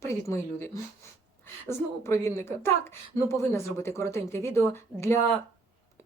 Привіт, мої люди. Знову про Вінника. Так, ну повинна зробити коротеньке відео для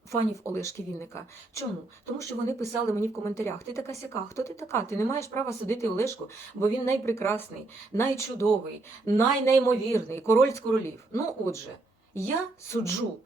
фанів Олешки Вінника. Чому? Тому що вони писали мені в коментарях: ти така сяка, хто ти така? Ти не маєш права судити Олешку, бо він найпрекрасний, найчудовий, найнеймовірний, король з королів. Ну, отже, я суджу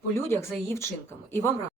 по людях за її вчинками. І вам раджу.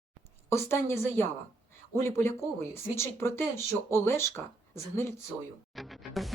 Остання заява Олі Полякової свідчить про те, що Олешка з гнильцою.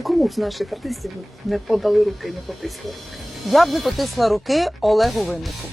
Кому з наших артистів не подали руки і не потисли руки? Я б не потисла руки Олегу Виннику.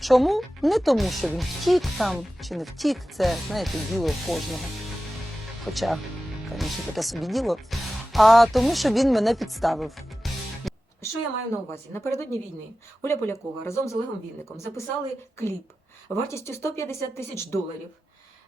Чому? Не тому, що він втік там чи не втік, це знаєте, діло кожного. Хоча, звісно, таке собі діло. А тому, що він мене підставив. Що я маю на увазі? Напередодні війни Оля Полякова разом з Олегом Вінником записали кліп вартістю 150 тисяч доларів,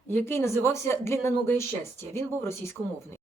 який називався Длінноногое щастя. Він був російськомовний.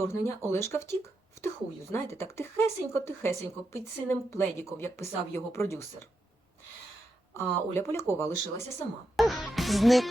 Вторгнення, Олешка втік втихую, знаєте, так тихесенько-тихесенько, під синим пледіком, як писав його продюсер. А Оля Полякова лишилася сама. Зник.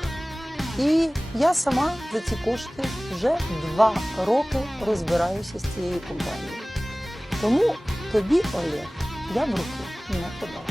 І я сама за ці кошти вже два роки розбираюся з цією компанією. Тому тобі, Олег, я б руки не подала.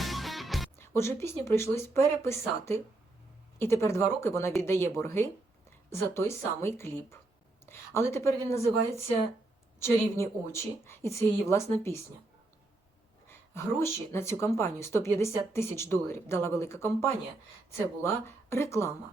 Отже, пісню прийшлось переписати, і тепер два роки вона віддає борги за той самий кліп. Але тепер він називається Чарівні очі, і це її власна пісня. Гроші на цю кампанію 150 тисяч доларів дала велика компанія. Це була реклама.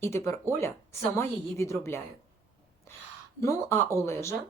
І тепер Оля сама її відробляє. Ну, а Олежа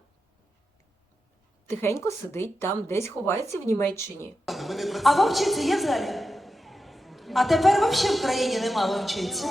тихенько сидить там, десь ховається в Німеччині. А вовчиці є залі? А тепер взагалі в країні нема вовчиці.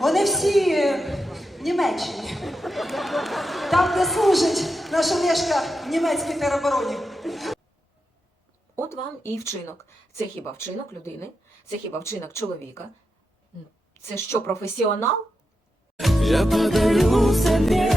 Вони всі Німеччині. Там, де служить наша Лешка в німецькій теробороні. От вам і вчинок. Це хіба вчинок людини? Це хіба вчинок чоловіка? Це що, професіонал? Я подарю земле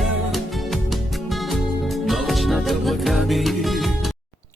Ночь над облаками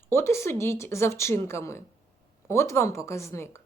От і судіть за вчинками. От вам показник.